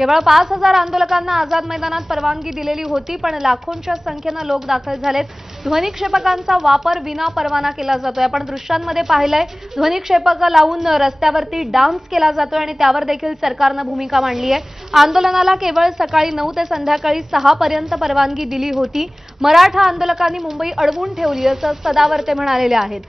केवळ पाच हजार आंदोलकांना आझाद मैदानात परवानगी दिलेली होती पण लाखोंच्या संख्येनं लोक दाखल झालेत. ध्वनिक्षेपकांचा वापर विना परवाना केला जातोय. आपण दृश्यांमध्ये पाहिलंय ध्वनिक्षेपक लावून रस्त्यावरती डान्स केला जातोय आणि त्यावर देखील सरकारनं भूमिका मांडली आहे. आंदोलनाला केवळ सकाळी नऊ ते संध्याकाळी सहा पर्यंत परवानगी दिली होती. मराठा आंदोलकांनी मुंबई अडवून ठेवली असं सदावर्ते म्हणालेले आहेत.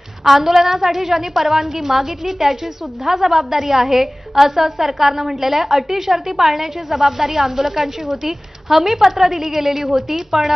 आंदोलनासाठी ज्यांनी परवानगी मागितली त्याची सुद्धा जबाबदारी आहे असं सरकारनं म्हटलेलं आहे. अटी शर्ती पाळण्याची जबाबदारी आंदोलकांची होती. हमी पत्र दिली गेलेली होती पण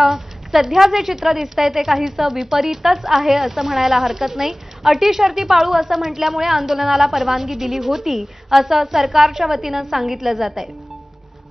सध्या जे चित्र दिसतंय ते काहीसं विपरीतच आहे असं म्हणायला हरकत नाही. अटी शर्ती पाळू असं म्हटल्यामुळे आंदोलनाला परवानगी दिली होती असं सरकारच्या वतीनं सांगितलं जात आहे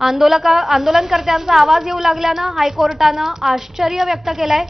आंदोलक आंदोलनकर्त्यांचा आवाज येऊ लागल्यानं हायकोर्टानं आश्चर्य व्यक्त केलंय.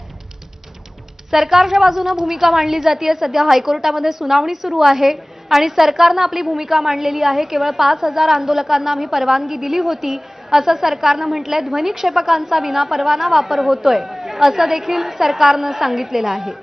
सरकारच्या बाजूनं भूमिका मांडली जाते सध्या हायकोर्टामध्ये सुनावणी सुरू आहे आणि सरकारनं आपली भूमिका मांडलेली आहे. केवळ पाच हजार आंदोलकांना आम्ही परवानगी दिली होती असं सरकारनं म्हटलंय. ध्वनिक्षेपकांचा विनापरवाना वापर होतोय असं देखील सरकारनं सांगितलेलं आहे.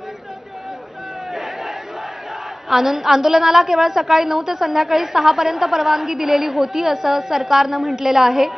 आनंद आंदोलनाला केवळ सकाळी नऊ ते संध्याकाळी सहा पर्यंत परवानगी दिलेली होती असं सरकारनं म्हटलेलं आहे.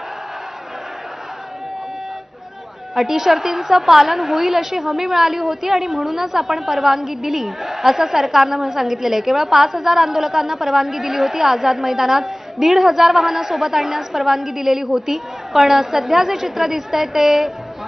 अटी शर्तींचं पालन होईल अशी हमी मिळाली होती आणि म्हणूनच आपण परवानगी दिली असं सरकारनं सांगितलेलं आहे. केवळ पाच हजार आंदोलकांना परवानगी दिली होती. आझाद मैदानात दीड हजार वाहनं सोबत आणण्यास परवानगी दिलेली होती. पण सध्या जे चित्र दिसतंय ते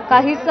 काहीच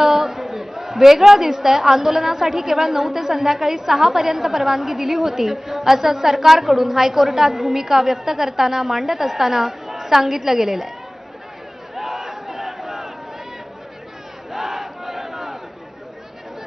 वेगळं दिसतंय. आंदोलनासाठी केवळ नऊ ते संध्याकाळी सहा पर्यंत परवानगी दिली होती असं सरकारकडून हायकोर्टात भूमिका व्यक्त करताना मांडत असताना सांगितलं गेलेलं आहे.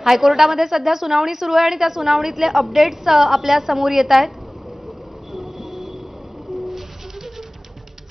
हायकोर्टामध्ये सध्या सुनावणी सुरू आहे आणि त्या सुनावणीतले अपडेट्स आपल्यासमोर येत आहेत.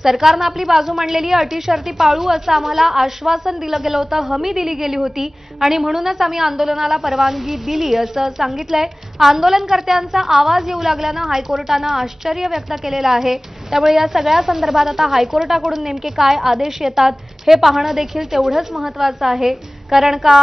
सरकारनं आपली बाजू मांडलेली अटीशर्ती अटी शर्ती पाळू असं आम्हाला आश्वासन दिलं गेलं होतं. हमी दिली गेली होती. आणि म्हणूनच आम्ही आंदोलनाला परवानगी दिली असं सांगितलंय. आंदोलनकर्त्यांचा आवाज येऊ लागल्यानं हायकोर्टानं आश्चर्य व्यक्त केलेलं आहे. त्यामुळे या सगळ्या संदर्भात आता हायकोर्टाकडून नेमके काय आदेश येतात हे पाहणं देखील तेवढंच महत्वाचं आहे. कारण का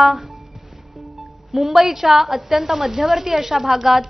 मुंबईच्या अत्यंत मध्यवर्ती अशा भागात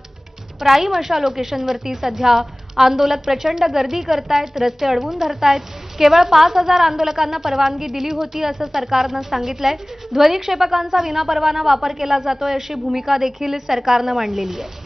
प्राईम अशा लोकेशनवरती सध्या आंदोलक प्रचंड गर्दी करतायत रस्ते अडवून धरतायत. केवळ पाच हजार आंदोलकांना परवानगी दिली होती असं सरकारनं सांगितलंय. ध्वनिक्षेपकांचा विनापरवाना वापर केला जातोय अशी भूमिका देखील सरकारनं मांडलेली आहे.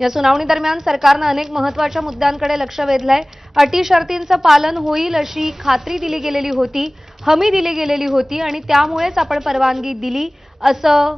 या सुनावणी दरम्यान सरकारनं अनेक महत्त्वाच्या मुद्द्यांकडे लक्ष वेधलंय. अटी शर्तींचं पालन होईल अशी खात्री दिली गेलेली होती हमी दिली गेलेली होती आणि त्यामुळेच आपण परवानगी दिली असं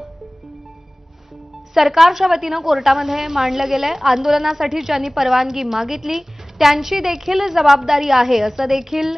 सरकारच्या वतीनं कोर्टामध्ये मांडलं गेलंय. आंदोलनासाठी ज्यांनी परवानगी मागितली त्यांची देखील जबाबदारी आहे असं देखील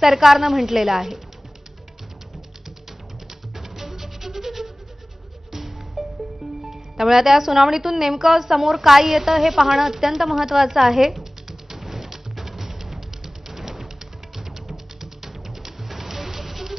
सरकारनं म्हटलेलं आहे. त्यामुळे आता या सुनावणीतून नेमकं समोर काय येतं हे पाहणं अत्यंत महत्वाचं आहे.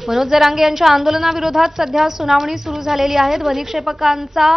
मनोज जरांगे यांच्या आंदोलनाविरोधात सध्या सुनावणी सुरू झालेली आहे. ध्वनिक्षेपकांचा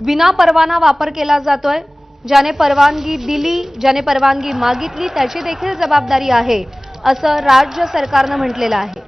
विना परवाना वापर केला जातोय. ज्याने परवानगी दिली ज्याने परवानगी मागितली त्याची देखील जबाबदारी आहे असं राज्य सरकारनं म्हटलेलं आहे.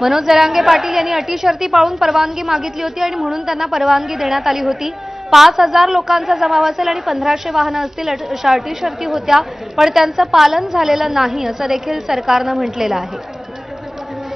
मनोज जरांगे पाटील यांनी अटी शर्ती पाळून परवानगी मागितली होती आणि म्हणून त्यांना परवानगी देण्यात आली होती. पाच हजार लोकांचा जमाव असेल आणि पंधराशे वाहनं असतील अट- अशा अटी शर्ती होत्या पण त्यांचं पालन झालेलं नाही असं देखील सरकारनं म्हटलेलं आहे.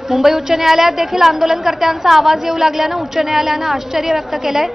मुंबई उच्च न्यायालयात देखील आंदोलनकर्त्यांचा आवाज येऊ लागल्यानं उच्च न्यायालयानं आश्चर्य व्यक्त केलंय.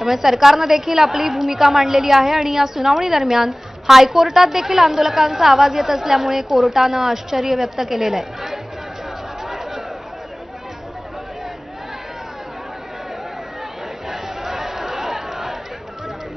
त्यामुळे सरकारनं देखील आपली भूमिका मांडलेली आहे आणि या सुनावणी दरम्यान हायकोर्टात देखील आंदोलकांचा आवाज येत असल्यामुळे कोर्टानं आश्चर्य व्यक्त केलेलं आहे.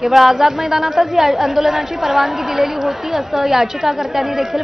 केवळ आझाद मैदानातच या आंदोलनाची परवानगी दिलेली होती असं याचिकाकर्त्यांनी देखील